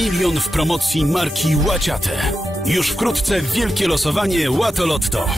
Milion w promocji marki Łaciate. Już wkrótce wielkie losowanie Łatolotto.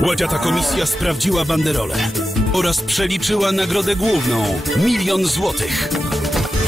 Łaciata komisja sprawdziła banderole oraz przeliczyła nagrodę główną milion złotych.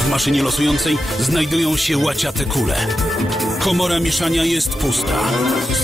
W maszynie losującej znajdują się łaciate kule. Komora mieszania jest pusta.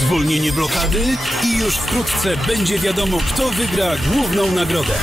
Zwolnienie blokady i już wkrótce będzie wiadomo, kto wygra główną nagrodę.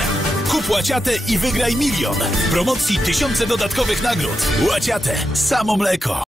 Kup łaciate i wygraj milion. W promocji tysiące dodatkowych nagród. Łaciate, samo mleko.